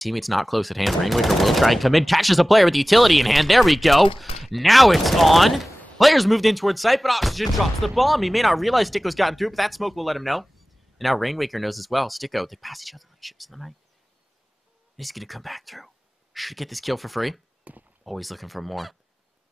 Teammate's not close at hand. Rainwaker will try and come in. Catches a player with utility in hand. There we go. Now it's on. Players moved in towards site, but Oxygen drops the bomb. He may not realize STYKO's gotten through, but that smoke will let him know. And now Rainwaker knows as well. STYKO, they pass each other like ships in the night. He's going to come back through. Should get this kill for free. Always looking for more.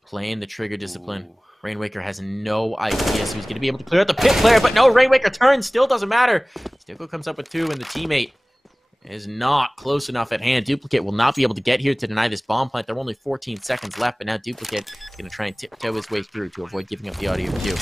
Playing the trigger discipline. Ooh. Rainwaker has no idea, so he's going to be able to clear out the pit player, but no, Rainwaker turns, still doesn't matter. STYKO comes up with two, and the teammate is not close enough at hand. Duplicate will not be able to get here to deny this bomb plant. There are only 14 seconds left, but now Duplicate is going to try and tiptoe his way through to avoid giving up the audio cue.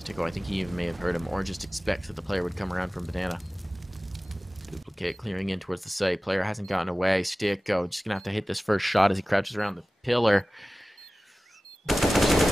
STYKO, I think he even may have heard him, or just expect that the player would come around from Banana. Duplicate clearing in towards the site. Player hasn't gotten away. STYKO just going to have to hit this first shot as he crouches around the pillar.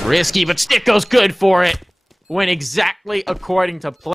Risky, but STYKO's good for it. Went exactly according to plan.